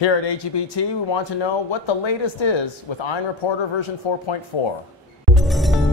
Here at AGBT, we want to know what the latest is with Ion Reporter version 4.4.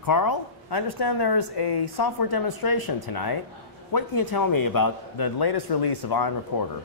Carl, I understand there is a software demonstration tonight. What can you tell me about the latest release of Ion Reporter?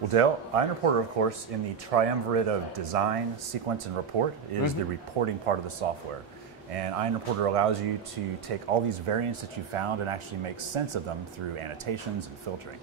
Well, Dale, Ion Reporter, of course, in the triumvirate of design, sequence, and report, is Mm-hmm. the reporting part of the software. And Ion Reporter allows you to take all these variants that you found and actually make sense of them through annotations and filtering.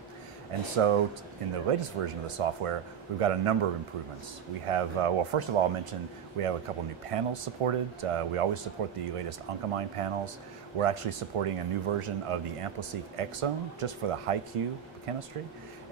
And so, in the latest version of the software, we've got a number of improvements. We have, uh, well, first of all, I'll mention we have a couple new panels supported. Uh, we always support the latest Oncomine panels. We're actually supporting a new version of the Ampliseq Exome just for the Hi-Q chemistry.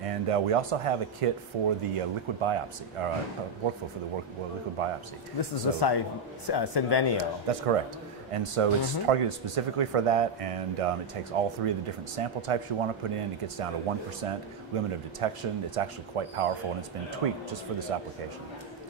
And uh, we also have a kit for the uh, liquid biopsy, uh, uh, workflow for the work, well, liquid biopsy. This is So- a Cy- uh, Cynvenio. that's correct. And so it's Mm-hmm. targeted specifically for that, and um, it takes all three of the different sample types you want to put in. It gets down to 1% limit of detection. It's actually quite powerful, and it's been tweaked just for this application.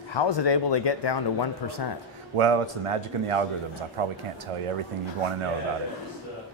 How is it able to get down to 1%? Well, it's the magic in the algorithms. I probably can't tell you everything you'd want to know about it.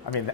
I mean,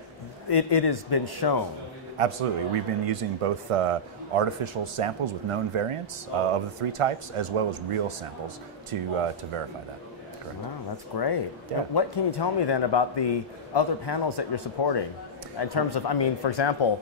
it, it has been shown. Absolutely. We've been using both uh, artificial samples with known variants uh, of the three types, as well as real samples to, uh, to verify that. Correct. Wow, that's great. Yeah. What can you tell me then about the other panels that you're supporting? In terms of, I mean, for example,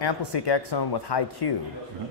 Ampliseq Exome with Hi-Q,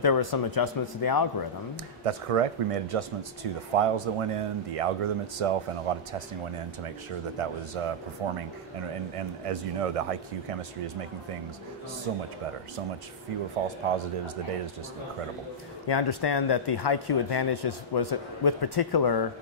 there were some adjustments to the algorithm. That's correct. We made adjustments to the files that went in, the algorithm itself, and a lot of testing went in to make sure that that was uh, performing. And, and, and as you know, the Hi-Q chemistry is making things so much better, so much fewer false positives. The data is just incredible. You understand that the high Q advantage is, was with particular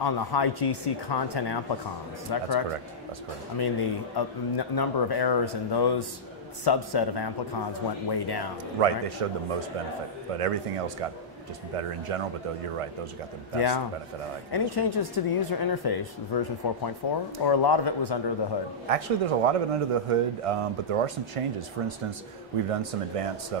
on the high GC content amplicons. Is that That's correct? correct. That's correct. I mean, the uh, n- number of errors in those subset of amplicons went way down. Right, they showed the most benefit, but everything else got just better in general. But though you're right, those have got the best Yeah. benefit. I like. Any changes to the user interface version 4.4, or a lot of it was under the hood? Actually, there's a lot of it under the hood, um, but there are some changes. For instance, we've done some advanced uh,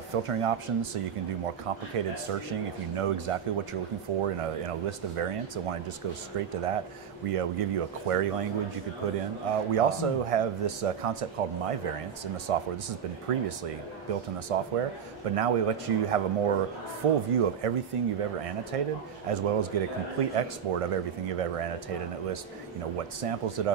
filtering options so you can do more complicated searching if you know exactly what you're looking for in a, in a list of variants and want to just go straight to that. We, uh, we give you a query language you could put in. Uh, we also have this uh, concept called My Variants in the software. This has been previously built in the software, but now we let you have a more full view of everything you've ever annotated, as well as get a complete export of everything you've ever annotated. And it lists, you know, what samples did I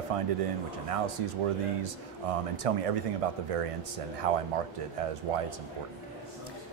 find it in, which analyses were these, um, and tell me everything about the variants and how I marked it as why it's important.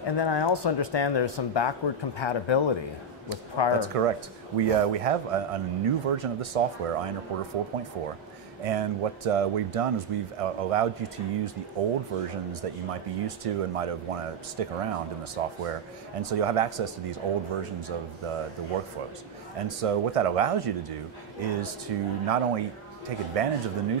And then I also understand there's some backward compatibility with prior. That's correct. We, uh, we have a, a new version of the software, Ion Reporter 4.4. And what uh, we've done is we've uh, allowed you to use the old versions that you might be used to and might have want to stick around in the software. And so you'll have access to these old versions of the, the workflows. And so what that allows you to do is to not only take advantage of the new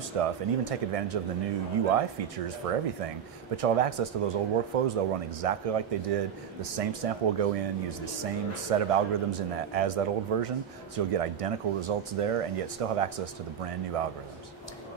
stuff and even take advantage of the new UI features for everything, but you'll have access to those old workflows. They'll run exactly like they did. The same sample will go in, use the same set of algorithms in that as that old version, so you'll get identical results there and yet still have access to the brand new algorithms.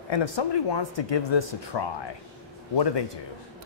And if somebody wants to give this a try, what do they do?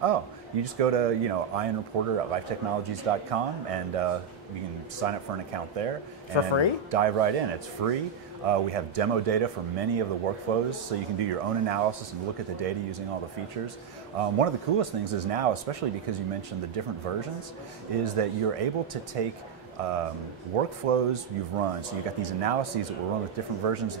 Oh, you just go to you know Ion Reporter at lifetechnologies.com and uh, you can sign up for an account there For free? Dive right in. It's free. Uh, we have demo data for many of the workflows, so you can do your own analysis and look at the data using all the features. Um, one of the coolest things is now, especially because you mentioned the different versions, is that you're able to take um, workflows you've run. So you've got these analyses that were run with different versions of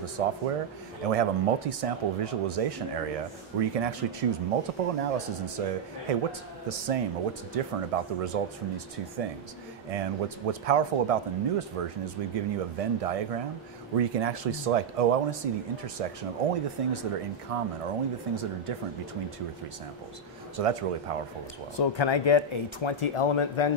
the software, and we have a multi-sample visualization area where you can actually choose multiple analyses and say, hey, what's the same or what's different about the results from these two things? And what's, what's powerful about the newest version is we've given you a Venn diagram where you can actually select, oh, I want to see the intersection of only the things that are in common or only the things that are different between two or three samples. So that's really powerful as well. So can I get a 20 element Venn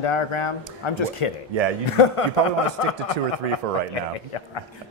diagram? I'm just kidding. yeah, you, you probably want to stick to two or three for right now.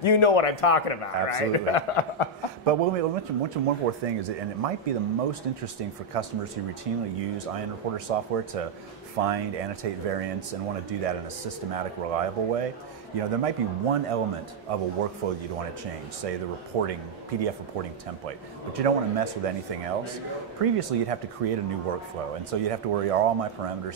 You know what I'm talking about, right? Absolutely. right? but we'll, we'll mention, mention one more thing, is, and it might be the most interesting for customers who routinely use Ion Reporter software to find, annotate variants, and want to do that in a systematic, reliable way. You know, there might be one element of a workflow you'd want to change, say the reporting, PDF reporting template, but you don't want to mess with anything else. Previously, you'd have to create a new workflow, and so you'd have to worry, are all my parameters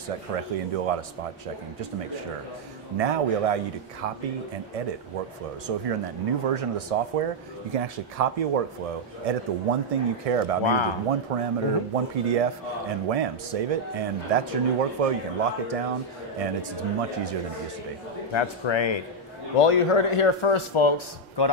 set correctly and do a lot of spot checking just to make sure. Now we allow you to copy and edit workflows. So if you're in that new version of the software, you can actually copy a workflow, edit the one thing you care about, Wow. maybe one parameter, mm-hmm. one PDF, and wham, save it, and that's your new workflow. You can lock it down, and it's, it's much easier than it used to be. That's great. Well, you heard it here first, folks. Go to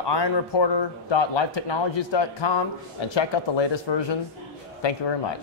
ionreporter.lifetechnologies.com and check out the latest version. Thank you very much.